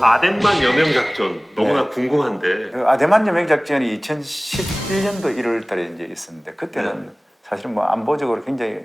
아덴만 여명 작전 너무나 네. 궁금한데 그 아데만 여명 작전이 2011년도 1월 달에 이제 있었는데 그때는 네. 사실은 뭐 안보적으로 굉장히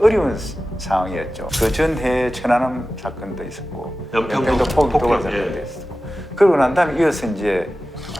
어려운 상황이었죠. 그 전해 천안함 사건도 있었고 연평도 연평도 포- 폭격, 도발 사건도 예. 있었고 그러고 난 다음에 이어서 이제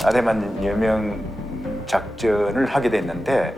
아데만 여명 작전을 하게 됐는데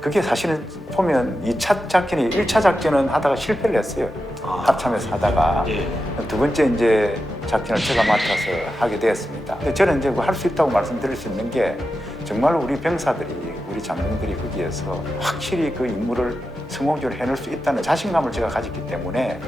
그게 사실은 보면 2차 작전이 1차 작전은 하다가 실패를 했어요. 아. 합참에서 하다가 예. 두 번째 이제 작전을 제가 맡아서 하게 되었습니다. 근데 저는 이제 할 수 있다고 말씀드릴 수 있는 게 정말로 우리 병사들이 우리 장병들이 거기에서 확실히 그 임무를 성공적으로 해낼 수 있다는 자신감을 제가 가졌기 때문에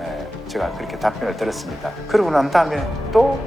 에, 제가 그렇게 답변을 드렸습니다. 그러고 난 다음에 또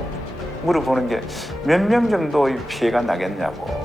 물어보는 게 몇 명 정도의 피해가 나겠냐고.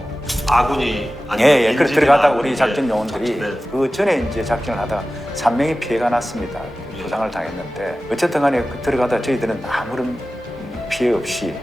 아군이 예, 예. 그래 인질이나 들어가다 아군이, 우리 작전 예. 요원들이 네. 그 전에 이제 작전을 하다가 3명이 피해가 났습니다. 예. 부상을 당했는데 어쨌든 간에 그 들어가다 저희들은 아무런 피해 없이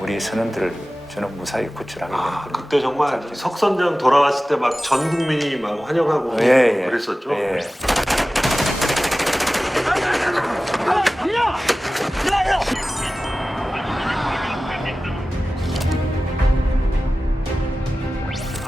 우리 선원들을 저는 무사히 구출하게 되는 아, 그때 정말 작전. 석선장 돌아왔을 때 막 전 국민이 막 환영하고 예, 예. 그랬었죠. 예.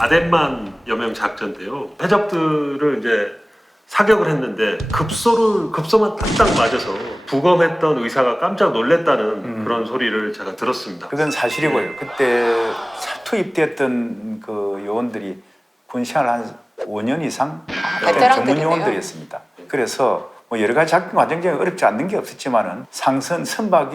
아덴만 여명 작전인데요. 해적들을 이제 사격을 했는데 급소를 급소만 딱딱 맞아서 부검했던 의사가 깜짝 놀랐다는 음. 그런 소리를 제가 들었습니다. 그건 사실이고요. 그때 사- 투입됐던 그 요원들이 군생활 한 5년 이상 아, 베테랑들이네요. 전문 요원들이었습니다. 그래서 뭐 여러 가지 작전 과정 중에 어렵지 않는 게 없었지만은 상선 선박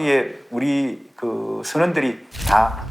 위에 우리 그 선원들이 다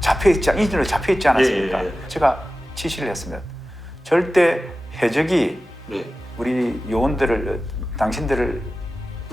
잡혀 있지 않- 인질로 잡혀 있지 않았습니까? 예, 예, 예. 제가 지시를 했습니다. 절대 해적이 네. 우리 요원들을 당신들을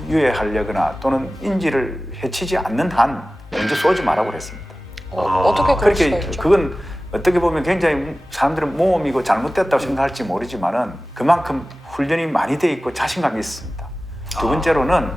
유해하려거나 또는 인지를 해치지 않는 한 먼저 쏘지 말라고 그랬습니다. 어, 아, 어떻게 그럴 수가 그렇게 있죠? 그건 어떻게 보면 굉장히 사람들은 모험이고 잘못됐다고 생각할지 모르지만은 그만큼 훈련이 많이 돼 있고 자신감이 있습니다. 두 아. 번째로는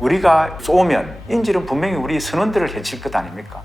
우리가 쏘면 인질은 분명히 우리 선원들을 해칠 것 아닙니까?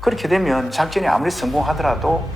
그렇게 되면 작전이 아무리 성공하더라도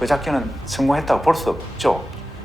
그 작전은 성공했다고 볼 수 없죠.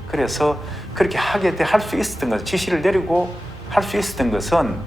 그래서 그렇게 하게 돼 할 수 있었던 것, 지시를 내리고 할 수 있었던 것은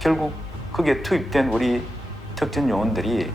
결국 거기에 투입된 우리 특전 요원들이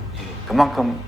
그만큼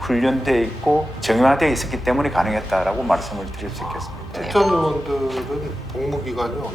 훈련되어 있고 정형화되어 있었기 때문에 가능했다라고 말씀을 드릴 수 있겠습니다. 특전 요원들은 복무 기간이 어느?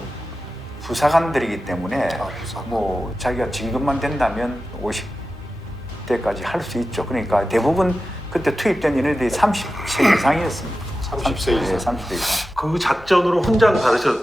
부사관들이기 때문에 아, 부사관. 뭐 자기가 진급만 된다면 50대까지 할 수 있죠. 그러니까 대부분 그때 투입된 인원들이 30세 이상이었습니다. 30세 이상. 네, 30대 이상. 그 작전으로 훈장 받으셨.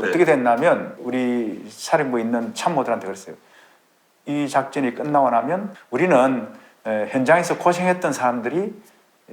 네. 어떻게 됐냐면 우리 사령부에 있는 참모들한테 그랬어요. 이 작전이 끝나고 나면 우리는 에, 현장에서 고생했던 사람들이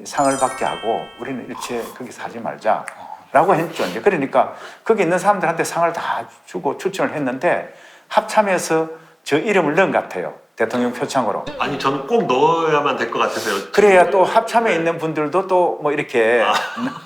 상을 받게 하고 우리는 일체 거기서 하지 말자. 라고 했죠. 이제 그러니까 거기 있는 사람들한테 상을 다 주고 추천을 했는데 합참에서 저 이름을 넣은 것 같아요. 대통령 표창으로. 아니 저는 꼭 넣어야만 될 것 같아서요. 그래야 또 합참에 네. 있는 분들도 또 뭐 이렇게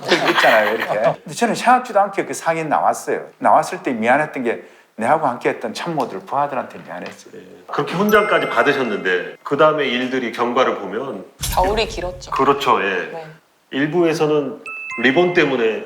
그렇게 있잖아요 이렇게 근데 저는 생각지도 않게 그 상이 나왔어요 나왔을 때 미안했던 게 내하고 함께 했던 참모들 부하들한테 미안했어요 네. 그렇게 훈장까지 받으셨는데 그 다음에 일들이 경과를 보면 겨울이 길었죠. 그렇죠. 예. 네. 일부에서는 리본 때문에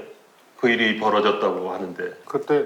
그 일이 벌어졌다고 하는데 그때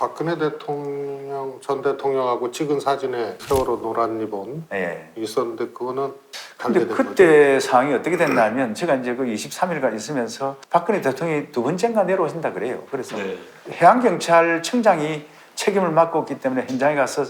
박근혜 대통령 전 대통령하고 찍은 사진에 세월호 노란 리본 예. 있었는데 그거는 근데 반대된 거죠. 그때 상황이 어떻게 됐냐면 제가 이제 그 23일간 있으면서 박근혜 대통령이 두 번째인가 내려오신다 그래요 그래서 네. 해양경찰청장이 책임을 맡고 있기 때문에 현장에 가서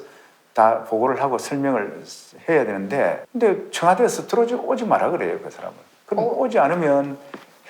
다 보고를 하고 설명을 해야 되는데 근데 청와대에서 들어오지 오지 마라 그래요 그 사람은 그럼 어. 오지 않으면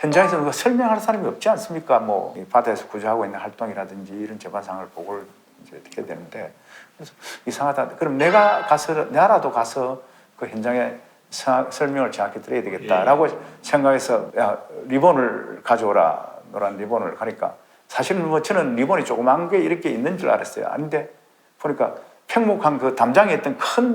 현장에서 누가 설명할 사람이 없지 않습니까? 뭐이 바다에서 구조하고 있는 활동이라든지 이런 재반상을 보고를 이제 어떻게 되는데. 그래서 이상하다. 그럼 내가 가서 나라도 가서 그 현장에 사- 설명을 정확히 드려야 되겠다라고 생각해서 야 리본을 가져오라. 노란 리본을. 가니까 사실은 뭐 저는 리본이 조그만 게 이렇게 있는 줄 알았어요. 아닌데 보니까 팽목한 그 담장에 있던 큰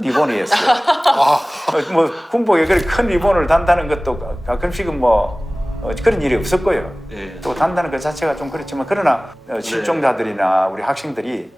리본이었어요. 아, 어, 뭐 군복에 그렇게 큰 리본을 단다는 것도 가- 가끔씩은 뭐 어, 그런 일이 없었고요. 예. 또 단다는 것 자체가 좀 그렇지만 그러나 어, 실종자들이나 우리 학생들이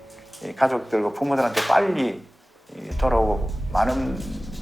이 가족들과 부모들한테 빨리 이 돌아오고 많은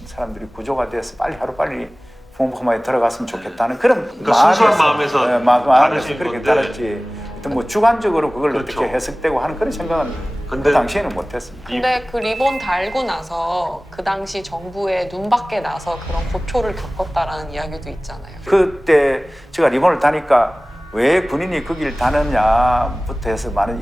사람들이 구조가 돼서 빨리 하루 빨리 부모 품에 들어갔으면 좋겠다는 그런 그러니까 순수한 마음에서, 마음에서 예, 마- 마음에서 따르신 그렇게 건데. 따랐지 하여튼 뭐 주관적으로 그걸 그렇죠. 어떻게 해석되고 하는 그런 생각은 근데 그 당시에는 못했습니다. 근데 그 리본 달고 나서 그 당시 정부에 눈 밖에 나서 그런 고초를 겪었다라는 이야기도 있잖아요. 그때 제가 리본을 다니까 왜 군인이 그길 다느냐부터 해서 많은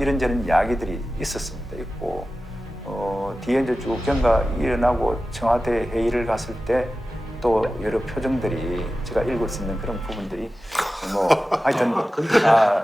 이런저런 이야기들이 있었습니다. 있고 어, 뒤에 이제 쭉 경과 일어나고 청와대 회의를 갔을 때 또 여러 표정들이 제가 읽을 수 있는 그런 부분들이 뭐 하여튼 아,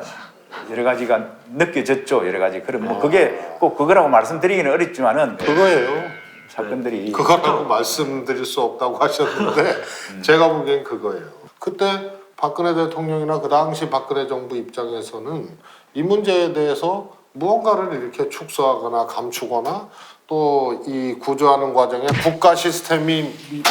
여러 가지가 느껴졌죠. 여러 가지 그런 뭐 그게 꼭 그거라고 말씀드리기는 어렵지만은 그거예요. 사건들이 그거라고 말씀드릴 수 없다고 하셨는데 제가 보기엔 그거예요. 그때 박근혜 대통령이나 그 당시 박근혜 정부 입장에서는 이 문제에 대해서 무언가를 이렇게 축소하거나 감추거나 또 이 구조하는 과정에 국가 시스템이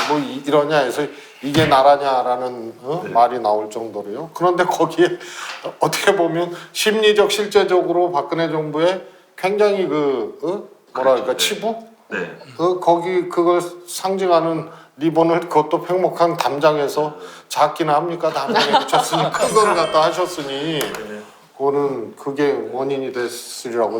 뭐 이- 이러냐 해서 이게 나라냐라는 어? 말이 나올 정도로요. 그런데 거기에 어떻게 보면 심리적 실제적으로 박근혜 정부의 굉장히 그 어? 뭐랄까 그렇죠. 네. 치부 네. 그 거기 그걸 상징하는 리본을 그것도 팽목한 담장에서 작기나 합니까 담장에 붙였으니 큰 거를 갖다 하셨으니 네. 그거는 그게 원인이 됐으리라고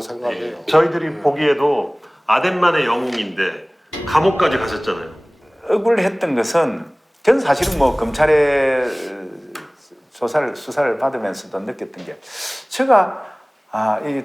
생각해요. 예. 저희들이 보기에도 아덴만의 영웅인데 감옥까지 가셨잖아요. 억울했던 것은 전 사실은 뭐 검찰의 조사를 수사를 받으면서도 느꼈던 게 제가 아 이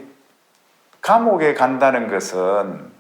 감옥에 간다는 것은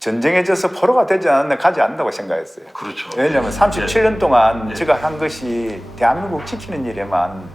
전쟁에 져서 포로가 되지 않았나 가지 않는다고 생각했어요. 그렇죠. 왜냐하면 37년 동안 네. 제가 한 것이 대한민국 지키는 일에만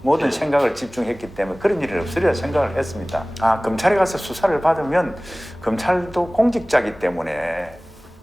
모든 네. 생각을 집중했기 때문에 그런 일은 없으리라 생각을 했습니다. 아 검찰에 가서 수사를 받으면 검찰도 공직자기 때문에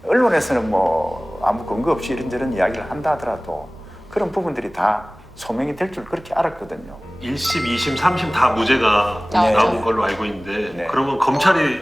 언론에서는 뭐 아무 근거 없이 이런저런 이야기를 한다 하더라도 그런 부분들이 다 소명이 될 줄 그렇게 알았거든요. 1심, 2심, 3심 다 무죄가 네. 나온 걸로 알고 있는데 네. 그러면 검찰이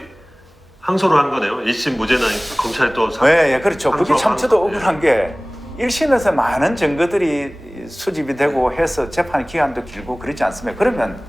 항소를 한 거네요. 1심 무죄나 검찰이 또 사- 네, 예, 그렇죠. 그게 참 저도 한 거. 억울한 게 1심에서 많은 증거들이 수집이 되고 해서 재판 기간도 길고 그러지 않습니까? 그러면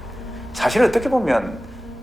사실 어떻게 보면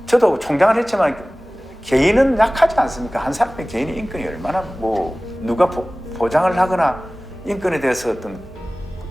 저도 총장을 했지만 개인은 약하지 않습니까? 한 사람의 개인의 인권이 얼마나 뭐 누가 보, 보장을 하거나 인권에 대해서 어떤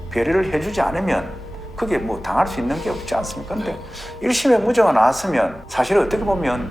배려를 해주지 않으면 그게 뭐 당할 수 있는 게 없지 않습니까? 근데 일 1심에 무죄가 나왔으면 사실 어떻게 보면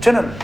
저는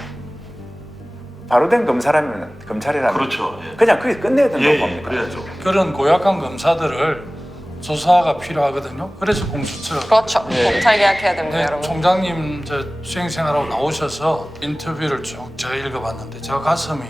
바로 된 검사라면 검찰이라면 그렇죠. 예. 그냥 그게 끝내야 된다고 예, 예, 봅니다. 그래야죠. 그런 고약한 검사들을 조사가 필요하거든요. 그래서 공수처 그렇죠. 예. 검찰 개혁해야 됩니다, 네, 여러분. 총장님 저 수행생활하고 나오셔서 인터뷰를 쭉 제가 읽어봤는데 제가 가슴이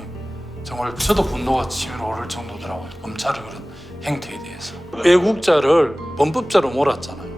정말 저도 분노가 치밀어 오를 정도더라고요. 검찰의 그런 행태에 대해서. 애국자를 범법자로 몰았잖아요.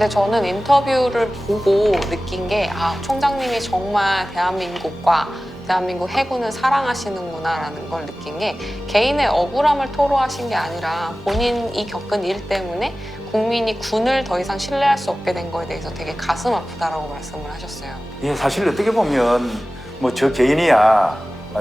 근데 저는 인터뷰를 보고 느낀 게, 아, 총장님이 정말 대한민국과 대한민국 해군을 사랑하시는구나라는 걸 느낀 게 개인의 억울함을 토로하신 게 아니라 본인이 겪은 일 때문에 국민이 군을 더 이상 신뢰할 수 없게 된 거에 대해서 되게 가슴 아프다라고 말씀을 하셨어요. 예, 사실 어떻게 보면 뭐 저 개인이야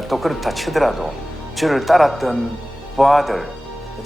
또 그렇다 치더라도 저를 따랐던 부하들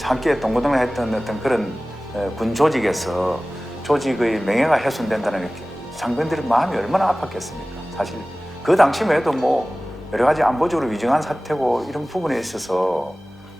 함께 동고동락했던 어떤 그런 어, 군 조직에서 조직의 명예가 훼손된다는 게 장병들의 마음이 얼마나 아팠겠습니까? 사실 그 당시만 해도 뭐 여러 가지 안보적으로 위중한 사태고 이런 부분에 있어서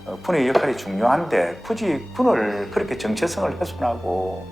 어, 군의 역할이 중요한데 굳이 군을 그렇게 정체성을 훼손하고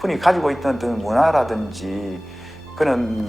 군이 가지고 있던 어떤 문화라든지 그런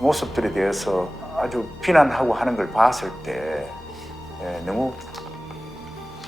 모습들에 대해서 아주 비난하고 하는 걸 봤을 때 예, 너무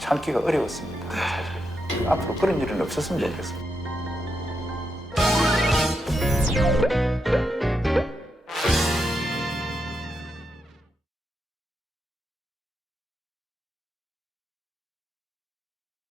참기가 어려웠습니다. 사실 앞으로 그런 일은 없었으면 좋겠습니다.